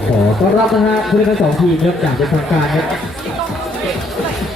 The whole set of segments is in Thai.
ขอต้อนรับนะฮะผู้เล่นทั้งสองทีมครับอย่างเป็นทางการครับ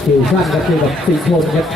คิวชั่นครับเจอกับสีชนครับ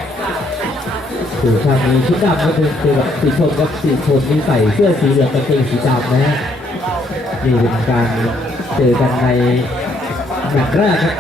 คิวชั่นมีชุดดำครับเจอกับสีชนครับสีชนนี่ใส่เสื้อสีเหลืองกางเกงสีดำนะฮะนี่เป็นการเจอกันในแมตช์แรกครับ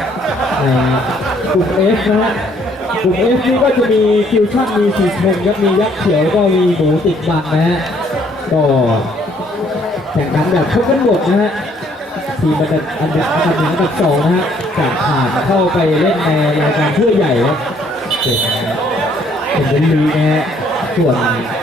ในกลุ่ม F นะฮะกลุ่ม F นี่ก็จะมีคิวชั่นมีสีชนครับมียักษ์เขียวก็มีหมูติดมันนะฮะก็แข่งขันแบบชกกันหมดนะฮะ ทีมอันดับอันดับอันดับอันดับสองนะฮะจะผ่านเข้าไปเล่นในรายการเพื่อใหญ่ครับเป็นเป็นลีนะฮะส่วน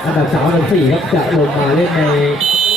อันดับสามอันดับสี่ครับจะลงมาเล่นใน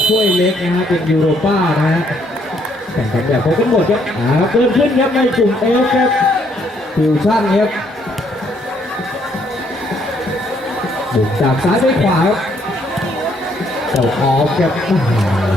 ถ้วยเล็กนะฮะเป็นยูโรป้านะฮะแข่งขันแบบพบกันหมดครับอ่าเกินขึ้นครับในกลุ่มเอฟครับฟิวชั่นครับบุกจากซ้ายไปขวาครับ เจ้าออฟครับ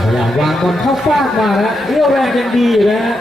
พยายามวางบอลเข้าฟากมานะเรี่ยวแรงยังดีอยู่นะฮะ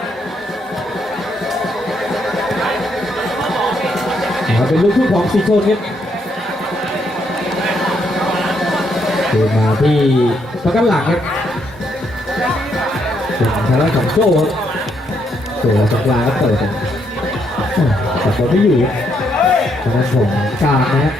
เป็นลูกทุ่งของสีชนครับเดินมาที่ประกันหลังครับเป็นทางด้านของโจ้ครับโจ้สักลางก็เปิดแต่บอลไม่อยู่ทางด้านของการนะฮะ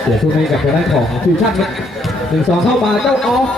เสียทุนให้กับทางด้านของฟิวชั่นครับ หนึ่งสองเข้ามาเจ้าออฟ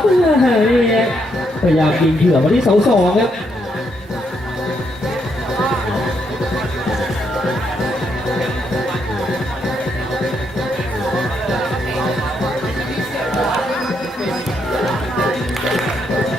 พยายามยิงเผื่อมาที่เสาสองครับ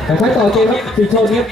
แต่ค่อยต่อเกมครับสีชนครับ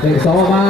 หนึ่งสองมา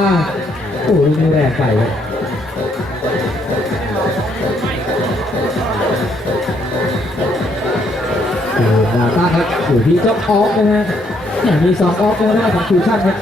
โอ้โหลูกนี้แรงไปครับ อยู่ที่เจ้าออฟนะฮะเนี่ยมีสองออฟนะฮะของฟิวชั่นครับ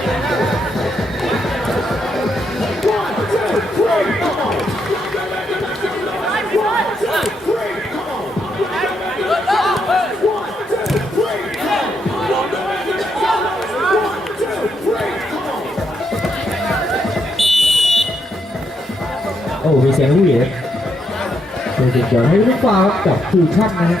ดูสิเดี๋ยวให้ลูกฟ้าครับกับฟิวชั่นนะฮะ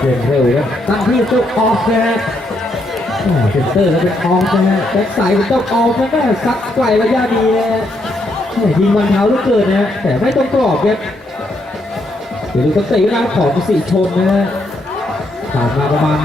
เดินเร็วครับตั้งที่เจ้าออฟนะฮะอ่าเซนเตอร์แล้วเป็นออฟนะฮะแบ็คไซด์เป็นเจ้าออฟนะแม่ซัดไกลระยะดีนะฮะแม่ยิงมันเท้าเหลือเกินนะฮะแต่ไม่ต้องกรอบครับเดี๋ยวดูสเตะนะของสีชนนะฮะผ่านมาประมาณ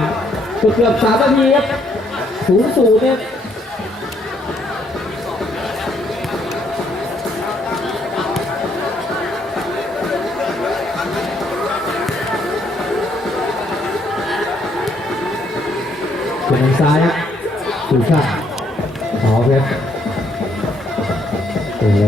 เกือบๆสามนาทีครับศูนย์ศูนย์เนี่ยางซ้ายฮะดูช่างขอครับโอ้โห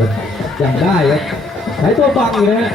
ยังได้ครับใช้ตัวบังอยู่นะฮะ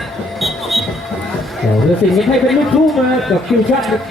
เดี๋ยวเรือสิงห์ให้เป็นลูกทุ่งนะกับคิวชั่นครับ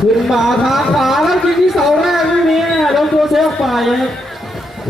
ขึ้นมาทางขวาแล้วยิงที่เสาแรกไม่มีโดนตัวเซฟไป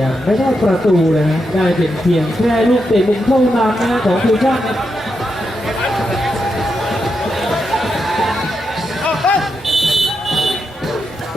ยังไม่ได้ประตูเลยนะได้เป็นเพียงแค่ลูกเตะมุมเท่านั้นนะของคิวชั่นค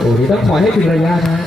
รับโอ้นี่ต้องถอยให้ถึงระยะนะ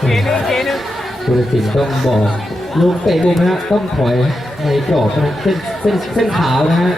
เจนึงเจนึงผู้ตัดสินต้องบอกลูกเตะมุมนะฮะต้องถอยในกรอบนะฮะเส้นเส้นเส้นขาวนะฮะ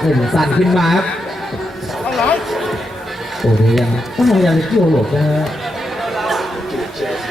หนึ่งสั่นขึ้นมาครับเอาหลังโอ้นี่ยังต้องพยายามจะเกี่ยวหลบนะฮะ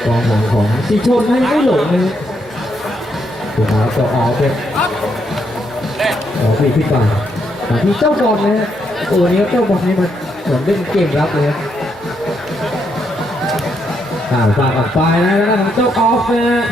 กองหลังของสีชนนะยังไม่หลงนะฮะถูกแล้วก็ออกเป็นออกปีขึ้นไป แต่ที่เจ้าบอลนะฮะโอ้นี่เจ้าบอลนี่มันเหมือนเล่นเกมรับเลยครับอ่าฝากออกไปนะแล้วทางเจ้าออฟนะฮะ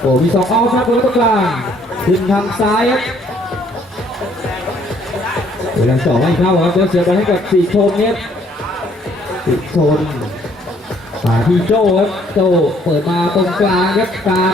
โอ้มีสองออฟครับนตรงกลางขึ้นทางซ้ายครับเวลาสองไม่เข้าครับเดี๋ยวเสียบอลให้กับสี่ชนเนี่ยสีชนมาที่โจ้ครับโจ้เปิดมาตรงกลางครับกลาง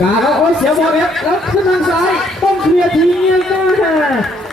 กลางแล้วโอ้ยเสียบอลครับแล้วขึ้นทางซ้ายต้องเคลียร์ทีเนี่ยนะ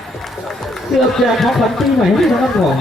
เกือบแจกของขวัญปีใหม่ให้ทางด้านของ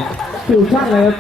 ฟิวชั่นเลยครับ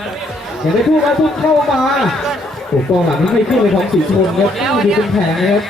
อย่างได้พูดว่าทุกเข้ามาถูกกองหลังนี่ไม่ขึ้นเลยของสีชนครับดูเป็นแผงนะครับ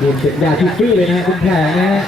ยืนเป็นยาทิพฟี่เลยนะเป็นแผงนะฮะ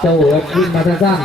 โจ้ครับวิ่งมาสั้น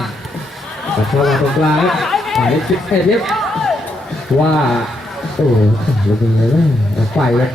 ๆตัดเข้ามาตรงกลางครับหมายเลขสิบเอ็ดครับว่าโอ้โหลูกนี้เลยไปครับ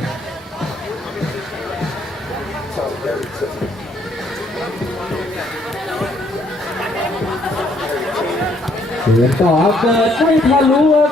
เดินต่อครับเกิดไม่ทะลุครับ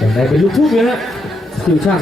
ยังไงเป็นลูกทุ่งเลยฮะคิวช่าง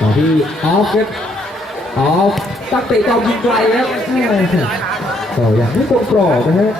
ต่อที่ออฟครับออฟตั้งเตะต่อยิงไกลครับต่ออย่างไม่ตรงกรอบนะฮะ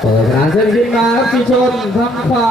เปิดทางเส้นขึ้นมาครับสีชนทางขวา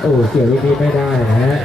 โอ้เกี่ยวลูกนี้ไม่ได้นะฮะ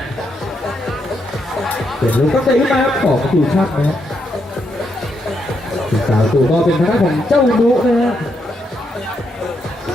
เปลี่ยลูกก็เตะขึ้นมาของคิวช่างนะฮะสิบสาวตัวก็เป็นทางด้านของเจ้าดุนะฮะ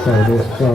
เจ้าดุก็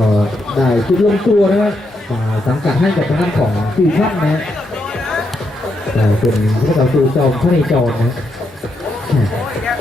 ได้ชุดลงตัวนะฮะมาสังกัดให้กับทางด้านของฟิวชั่นะฮะแต่เป็นผู้ต่อสู้จอมพระในจอมนะ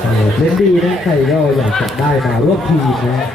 เออเล่นดีนะใครก็อยากจะได้มาร่วมทีมนะ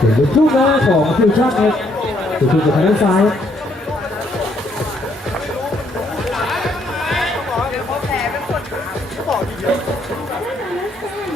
ฮะเห็นลูกทุ่งนะของฟิวชั่นครับฟิวชั่นจากทางด้านซ้าย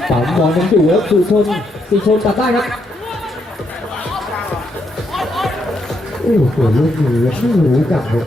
สามบอลยังอยู่แล้วสุชนสุชนตัดได้ครับโอ้โหลูกนี้ไม่รู้จักเลย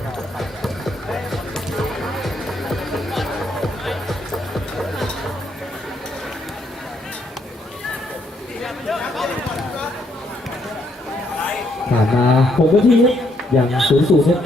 านมาหกนาทีครับอย่างศูนย์ศูนย์ครับ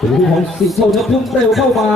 ถึงที่ของสีชนครับพุ่งเร็วเข้ามา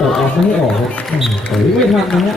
ตกออกไม่ให้ออกครับแต่ไม่ทันนะฮะ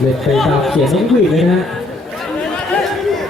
เล่นไปตามเสียงน้องผืนเลยนะฮะ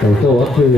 โอ้โหก็คือ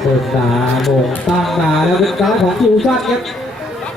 เปิดตาโมงตั้งตาแล้วเป็นการของคิวชันครับ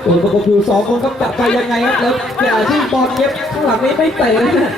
โอ้ประกบคิวสองคนก็จับไปยังไงครับแล้วอย่าที่บอลเก็บข้างหลังนี้ไม่เตะนะฮะ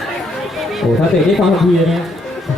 โอ้ถ้าเตะได้ฟังทันทีนะ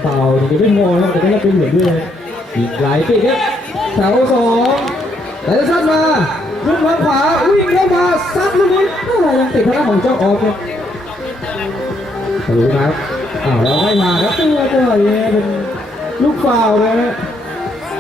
เปล่ายังไม่งอนะแต่ก็ยังเป็นเหมือนด้วยนะอีกหลายปีครับแถวสองแต่ซัดมาขึ้นทางขวาวิ่งเข้ามาซัดลูกนี้อ้าวยังติดทางด้านของเจ้าออฟครับรู้นะครับอ้าวเราให้มาครับตัวตัวเนี่ยเป็นลูกฟาวล์นะฮะ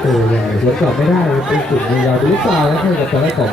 โอ้ยตรวจสอบไม่ได้เป็นจุดมีเราดูลูกฟาวล์นะให้กับตัวแรกของ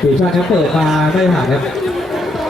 ทีมชาติครับเปิดมาไม่ผ่านครับ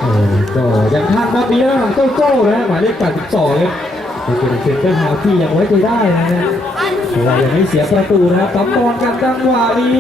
โอ้ก็ยังท่านบอลนี้นะของโจ้โจ้นะหมายเลข82ครับเป็นเซนเตอร์ฮาที่ยังไว้ใจได้นะฮะแต่ว่ายังไม่เสียประตูนะครับปั๊มบอลกันจังหวะนี้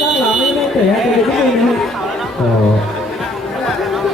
ด้านหลังนี่ไม่เตะให้ตัวเด็กนิดนึงนะครับก็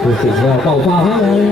ดูสิว่าเป่าฟาวล์ให้เลย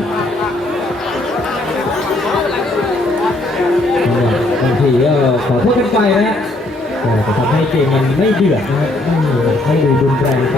บางทีก็ขอโทษกันไปนะฮะแต่จะทำให้เกมมันไม่เดือดนะฮะไม่ให้ดูรุนแรงไป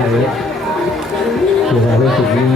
คือว่าเรื่องสิ่งนี้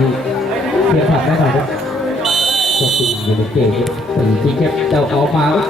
เพียงผัดได้หน่อยครับก็คืออยู่ในเกมครับแต่แค่เจ้าเอามาก็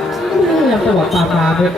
ยังตวัดตามมาครับ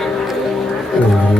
โอ้ย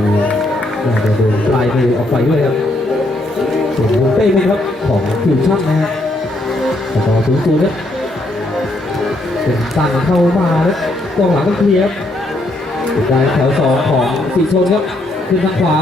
น่าจะโดนปลายมือออกไปด้วยครับส่วนมุมเต้ไหมครับของทีมช่างนะฮะแต่ต่อศูนย์ศูนย์ครับเป็นสั่งเข้ามาแล้วกองหลังต้องเคลียร์ครับสุดท้ายแถวสองของสีชนครับขึ้นทางขวา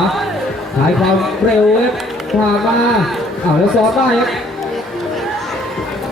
หายความเร็วครับผ่านมา อ้าวแล้วซ้อนได้ครับ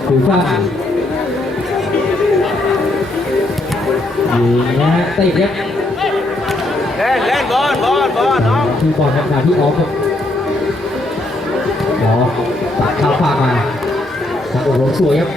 ถือฟ้ายิงนะฮะติดครับเล่นเล่นบอลบอลบอลน้องที่บอลครับนาที่ออฟครับออฟตัดข้าวฟากมาทางโอ้โหสวยครับ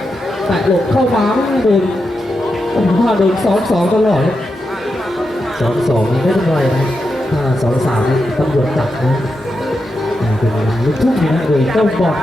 แตะหลบเข้ามาไม่โดนผมว่าโดนซ้อนสองตลอดครับสองสองนี่ไม่เป็นไรนะถ้าสองสามนี่ตำรวจจับนะอ่าเป็น ลูกทุ่งนะโดยเจ้าบอล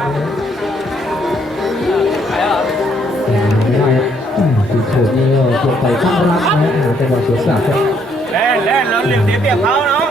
นะไม่ได้ครับอืมสีโฉดนี่ก็ลงไปข้างรักนะอ่าจังหวะสวนกลับครับเล่นเล่นแล้วเหลี่ยมเสียเปรียบเขาเนาะ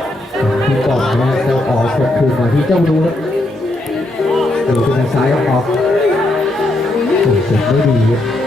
ที่บอลนะเจ้าออกกดคืนมาที่เจ้าดูครับดูทางซ้ายออกโอ้เจ็บไม่ดีครับ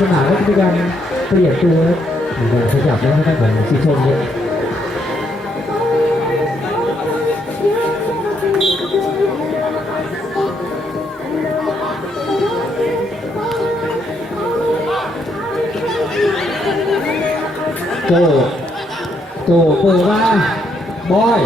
สนามก็จะมีการเปลี่ยนตัวครับมีการขยับแล้วทางด้านของสีชนเนี่ยโจโจเปิดมาบอย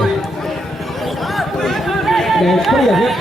แดงเปลี่ยนครับ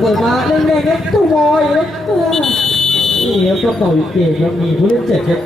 เปิดมาเร่งๆครับเจ้าบอยครับนี่ครั บก็ต่ออีกเกมแล้วมีผู้เล่นเจ็ดครับ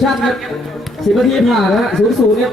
ชิวชั่นครับสิบนาทีผ่านนะฮะศูนย์ศูนย์ครับ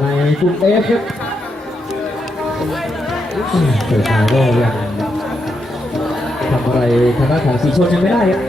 ในกลุ่มเอฟครับอืมเปิดมาก็ยังทำอะไรทางด้านของสีชนยังไม่ได้ครับ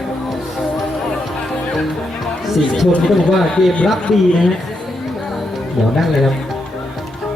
สีชนนี่ต้องบอกว่าเกมรับดีนะฮะเดี๋ยวนั่งเลยครับ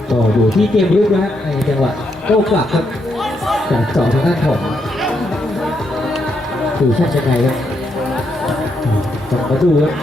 ก็อยู่ที่เกมรุกนะฮะในจังหวะโต้กลับครับจากเจาะทางด้านของชิวชั่นยังไงครับสองประตูครับ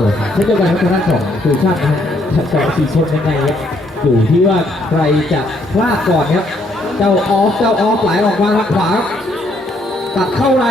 ส่วนเช่นเดียวกันครับทางด้านของคือชาตินะฮะจะเจาะสีชนยังไงครับอยู่ที่ว่าใครจะพลาดก่อนครับ เจ้าออฟเจ้าออฟไหลออกมาทางขวาครับตัดเข้าไร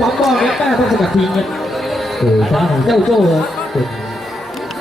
ป๊อปบอลครับแม่ต้องสกัดทิ้งครับโอ้ทางด้านของเจ้าโจ้ครับเป็น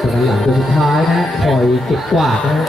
ตัวหลังตัวสุดท้ายนะฮะคอยเก็บกวาดนะฮะ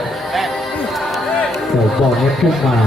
เจ้าบอลเนี่ยขึ้นมา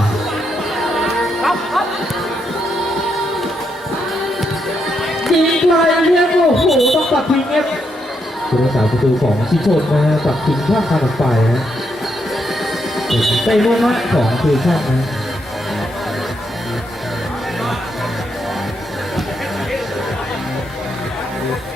โหต้องตัดทิ้งครับผู้รักษาประตูของชิชนนะฮะตัดทิ้งข้ามทางออกไปนะเป็นเตะมุมนะของทีมชาตินะ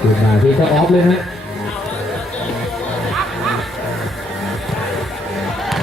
ดูมาที่เจ้าออฟเลยนะฮะ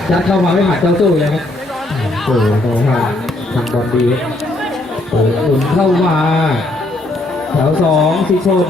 จัดเข้ามาไม่หมัดเจ้าตู้เลยครับโอ้โหเขาทำทำบอลดีโอ้โหหมุนเข้ามาแถวสองสิชน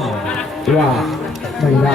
ว่าไม่ได้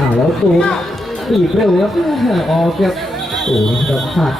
อ่าแล้วตูนปีบเร็วครับออกครับโอ้ยดับพลาด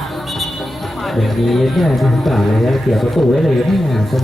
อย่างนี้แค่ทางกล่าเลยนะเสียวประตูได้เลยแม่คน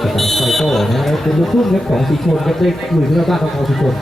กระตังไฟโต้นะเป็นลูกทุ่งของสีชนครับได้หมือที่เราบ้านของสีชน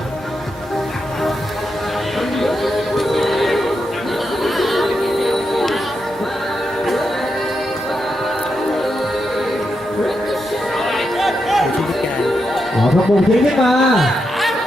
ระพงษ์ทิ้งขึ้นมา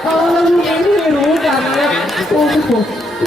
เอาแล้วลูกนี้ไม่รู้กันนะครับโอ้โห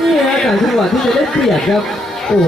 นี่ฮะจากจังหวะที่จะได้เปรียบครับ โอ้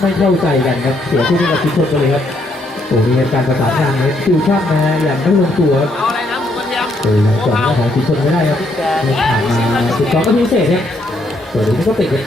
ไม่เข้าใจกันครับเสียที่นี่กับทุกคนไปเลยครับโอ้นี่การประสานงานเนี่ยฟิวชั่นนะอย่างไม่ลงตัวครับเอาอะไรนะหมูกระเทียมโอ้ยังจอดหาของสีชนไม่ได้ครับไม่ผ่านมาสิบสองนาทีเศษเนี่ยส่วนนี้ก็ติดครับ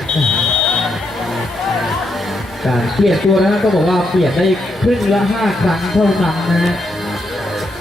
การเปลี่ยนตัวนะก็บอกว่าเปลี่ยนได้ครึ่งละห้าครั้งเท่านั้นนะฮะ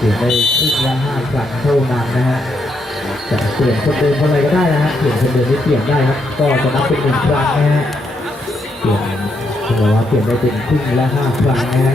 ลี่ยนได้ครึ่งละห้าครั้งเท่านั้นนะฮะจะเปลี่ยนคนเดิมคนอะไรก็ได้นะฮะเปลี่ยนคนเดิมไม่เปลี่ยนได้ครับ ก็จะนับเป็นหนึ่งครั้งนะฮะเปลี่ยนคุณบอกว่าเปลี่ยนได้เป็นครึ่งละห้าครั้งนะฮะ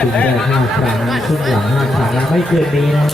ครึ่งแรกห้าครั้งครึ่งหลังห้าครั้งนะไม่เกินนี้นะ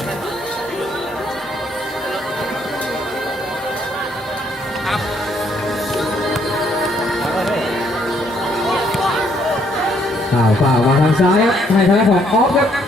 ข่าวฝ่าวมาทางซ้ายครับให้ทางของออฟครับ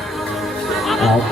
ออฟ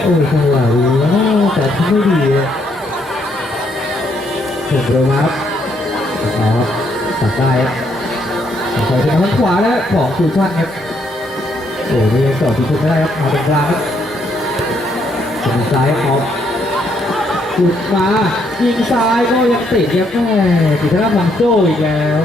โอ้ยจังหวะดีนะแต่ทำไม่ดีอะถูกเร็วมาครับออฟตัดได้ครับขอถึงทางขวาแล้วของฟิวชั่นครับโอ้ยนี่ยังต่อที่ทุกไม่ได้ครับมาตรงกลางครับทางซ้ายออฟจุดมายิงซ้ายก็ยังติดครับแม่ติดทางด้านหลังโจ้อีกแล้ว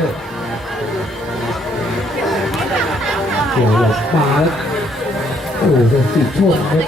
เดี๋ยวหลบมาแล้ว โอ้โหเป็นสีชนครับ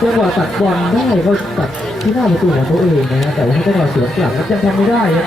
จังหวะตัดบอลได้ก็ตัดที่หน้าประตูของตัวเองนะ แต่ว่าจังหวะสวนกลับก็ยังทำไม่ได้ครับ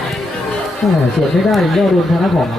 อ่าสวนไม่ได้ย่อโดนทางด้านของ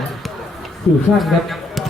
ฟิวชั่นครับ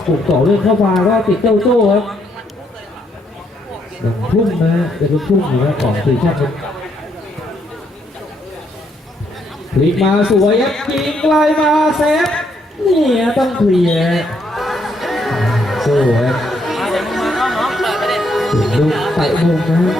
ปลุกต่อเรื่องเข้ามาก็ติดเจ้าโจ้ครับยังพุ่งนะจะเป็นพุ่งอยู่นะของฟิวชั่นครับพลิกมาสวยครับยิงไกลมาเซฟนี่ต้องเคลียร์สู้ครับ ถึงลูกเตะมุมนะฮะ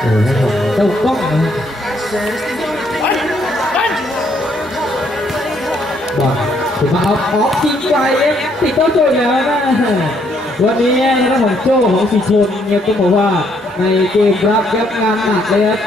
โอ้โหให้ผมเจ้ากล้องนะฮะบอลถึงมาเอาออฟยิงไกลเองติดเจ้าโจ้อีกแล้วนะวันนี้นะของโจ้ของสีชนเนี่ยต้องบอกว่าในเกมรับครับงานหนักเลยครับ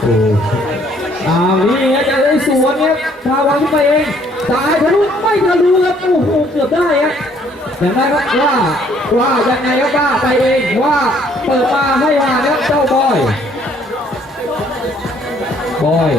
โอ้อ้าวนี่ฮะจะได้สวนครับพาวันขึ้นไปเอง ตายทะลุไม่ทะลุครับโอ้โหเกือบได้ฮะอย่างไรครับว่าว่ายังไงครับว่าไปเองว่าเปิดมาให้มาครับเจ้าบอยบอย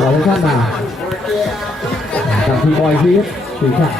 บอยท่านมาทำทีบอยพีทีท่าน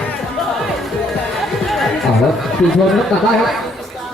เอาแล้วตีชนแล้วตัดได้ครับ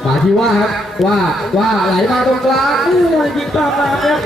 มาที่ว่าครับว่าว่าไหลมาตรงกลางอู้ยิงตามมาครับ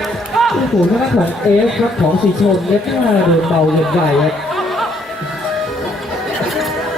โอ้โหทางด้านของเอฟครับของสีชนเนี่ยโดนเบาลงใหญ่ครับ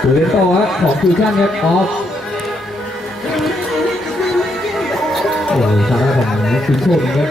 ดูเล่นต่อครับของฟิวชั่นครับออฟโอ้โหทางด้านของสีชนครับ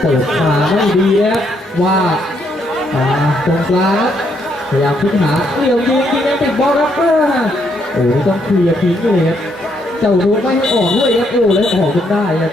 เปิดมาไม่ดีครับว่าตรงกลางพยายามขึ้นหาเหลี่ยวยิงยิงแล้วติดบอลครับโอ้โหต้องเคลียร์ทิ้งเลยครับเจ้ารู้ไม่ให้ออกด้วยครับโอ้แล้วออกจนได้ครับ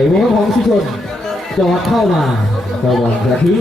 ตะหัวของชิชนจอดเข้ามาเจ้าบอลกระทิ้ง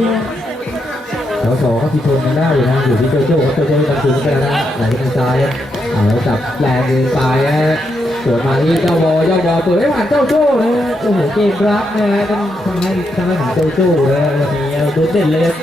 สอสอเขาชิชนกันได้อยู่นะอยู่ที่โจโจ้เขาโจโจ้ตัดสินกันนะไหลไปทางซ้ายอะอ่าแล้วจับแรงเกินไปฮะสวนมาที่เจ้าบอลเจ้าบอลเปิดให้ผ่านเจ้าโจ้นะโอ้โหเกมรับนะฮะต้องทำให้ทำให้ของเจ้าโจ้นะวันนี้โดดเด่นเลยครับ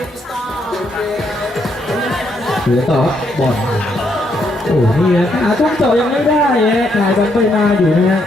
เหลือต่อบอลโอ้นี่ฮะหาช่องเจาะยังไม่ได้ฮะถ่ายบอลไปมาอยู่นะฮะ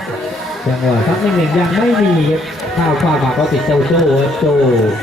จังหวะทักหนึ่งหนึ่งยังไม่มีครับข้าวฟาดมาก็ติดเจ้าโจ้โจ้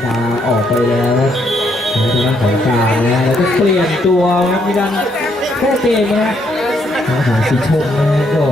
มาออกไปแล้วครับในทางด้านของกลางนะแล้วก็เปลี่ยนตัวครับมีการแค่เกมนะฮะทางหาสีชมนะก็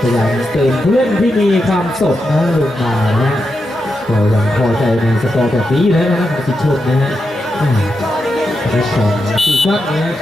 พยายามเติมเพื่อนที่มีความสดนะลงมานะก็ยังพอใจในสกอร์แบบนี้อยู่แล้วนะของสีชมนะฮะอืมและของสีชักนะฮะ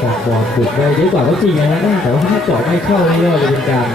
ของบอลบุกได้เยอะกว่าก็จริงนะฮะแต่ว่าถ้าเจาะไม่เข้านี่ก็จะเป็นการ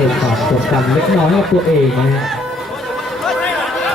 เพิ่มความกดดันเล็กน้อยกับตัวเองนะฮะ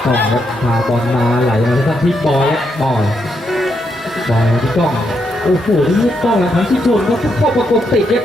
ต้องครับพาบอลมาไหลมาที่ที่บอยและบอยบอยที่กล้องโอ้โหนี่ลูกกล้องแล้วทั้งที่ชนก็เข้าประกบติดเนี่ย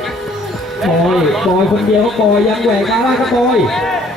บอยบอยคนเดียวก็บอยยังแหวกมาได้ครับบอย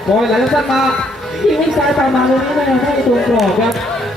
บอยไหลแล้วสั้นมายิงให้ซ้ายไปมาเลยนี่นะให้ตัวกรอบครับ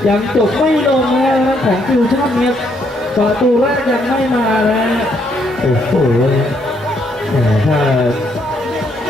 ยังจบไม่ลงนะของฟิวชั่นเนี่ยประตูแรกยังไม่มานะโอ้โหถ้า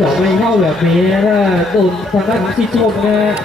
จาะไม่เข้าแบบนี้ถ้าโดนทางด้านของชิชนนะ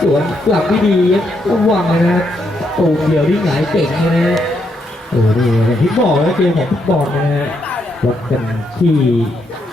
สวนกลับไม่ดีต้องหวังเลยนะตูมเดียวที่หงายเก่งนะโอ้นี่ยที่บอกนะเกมของฟุตบอลนะฮะวัดกันที่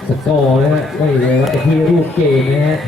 สกอร์นะฮะไม่เลยวัดกันที่รูปเกมนะฮะ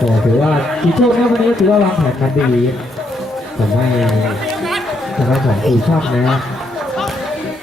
ก็ถือว่าชิชนนะวันนี้ถือว่าวางแผนมาดีทำให้ทางด้านของอูช่างนะฮะ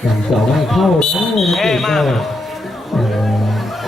อย่างไม่เข้านะนะเก่ง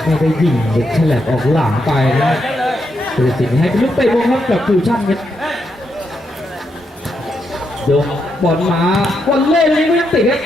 ไม่ได้ยิงเด็กฉลับออกหลังไปนะคือสิ่งให้เป็นลูกเตะบอลครับกับอูช่างเนี่ยยกบอลมาบอลเล่นเลยไม่ต้องติดครับ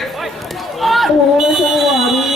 โอ้ยจังหวะนี้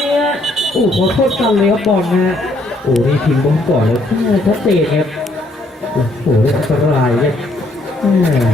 โอ้ขอโทษกันเลยครับบอลนะ โอ้นี่ทิ้งบอลก่อนเลยชัดเจนครับโอ้โหอันตรายเนี่ย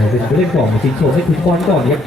เป็นผู้เล่นของชินโชให้ถึงบอลก่อนครับ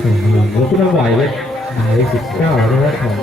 โอ้โหยกขึ้นมาไหวเลย หมายเลขสิบเก้านะครับของ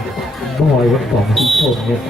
บอยวัดของชินโชเนี่ย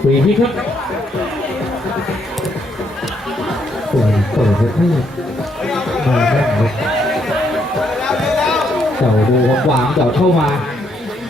ฟรีที่ครับโอ้ยเปิดเลยให้มาแน่นเลยเจ้าดูครับวางเจ้าเข้ามา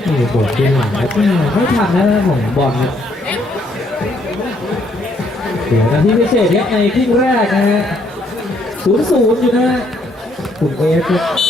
นี่โดดเกมหลังครับไม่ทันนะของบอลนะเดี๋ยวนาทีพิเศษครับในครึ่งแรกนะฮะศูนย์ศูนย์อยู่นะฮะคุณเอฟครับ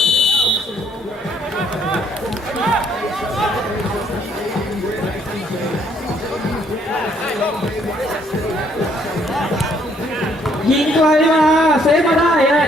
ไกลมาเซฟมาได้ฮะ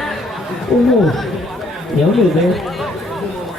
โอ้โหเหนียวหนึบเลย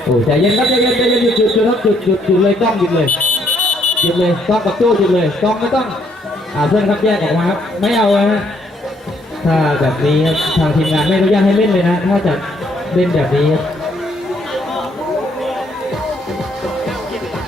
โอ้ใจเย็นครับใจเย็นใจเย็นหยุดหยุดหยุดครับหยุดหยุดหยุดเลยต้องหยุดเลยหยุดเลยต้องกับโจ้หยุดเลยต้องไม่ต้องอ่าเพื่อนครับแยกออกมาครับไม่เอาฮะถ้าแบบนี้ทางทีมงานไม่อนุญาตให้เล่นเลยนะ ถ้าจะเล่นแบบนี้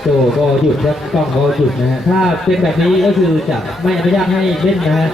โจก็หยุดครับกล้องก็หยุดนะฮะถ้าเป็นแบบนี้ก็คือจะไม่อนุญาตให้เล่นนะฮะ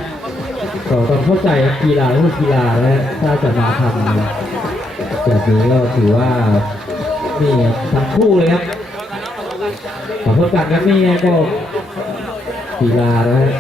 ก็ต้องเข้าใจกีฬาก็คือกีฬานะฮะถ้าจะมาทำแบบนี้ก็ถือว่านี่ครับทั้งคู่เลยครับขอโทษกันครับนี่ก็กีฬานะฮะ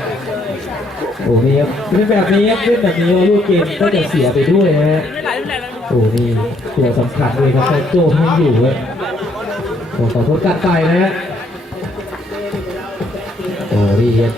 โอ้นี่ครับเล่นแบบนี้ครับเล่นแบบนี้ลูกเกมก็จะเสียไปด้วยนะฮะโอ้นี่ตัวสำคัญเลยครับโจ้ยังอยู่ครับโอ้ขอโทษกันไปนะฮะโอ้นี่ครับ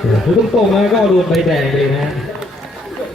โดนพูดตรงๆนะก็โดนใบแดงเลยนะฮะ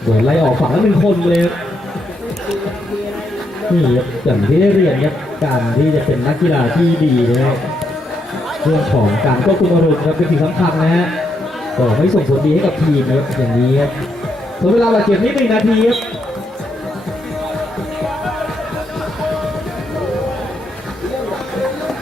โดนไล่ออกฝั่งล้วเป็นคนเลยนี่ครับอย่างที่ได้เรียนครับการที่จะเป็นนักกีฬาที่ดีนะฮะเรื่องของการควบคุมอารมณ์ครับเป็นสิ่งสำคัญนะฮะก็ไม่ส่งผลดีให้กับทีมนะครับอย่างนี้ครับส่วนเวลาบาดเจ็บนิดหนึ่งนาทีครับ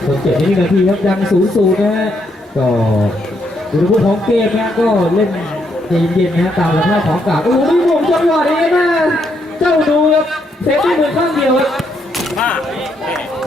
ส่วนเจ็บนิดหนึ่งนาทีครับยังศูนย์ศูนย์นะฮะก็ ดูรูปของเกมนะก็เล่นใจเย็นๆนะฮะตามสภาพของอากาศโอ้โหนี่ผมจังหวะนี้นะเจ้าดูครับเซฟด้วยมือข้างเดียวครับ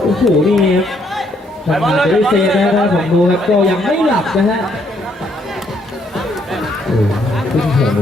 โอ้โหนี่ครับทำงานจะได้เซฟนะครับผมดูครับก็ยังไม่หลับนะฮะโอ้ขึ้นแข่ง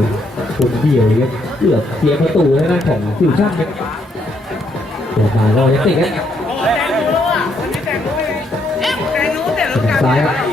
คนเดียวเลยครับเกือบเสียประตูแล้วนะของฟิวชั่นครับตัวมาเราจะติดครับซ้ายครับบ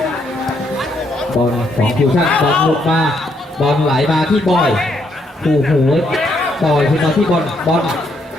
อลของฟิวชั่นบอลหลุดมาบอลไหลมาที่บอยปูหูต่อยขึ้นมาที่บอลบอล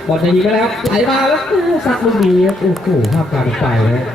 บอลจะยิงแล้วครับไหลมาแล้วอู้สักลูกนี้โอ้โหภาพการไปนะ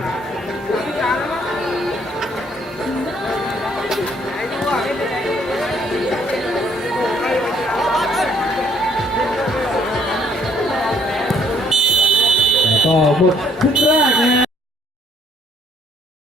แต่ก็หมด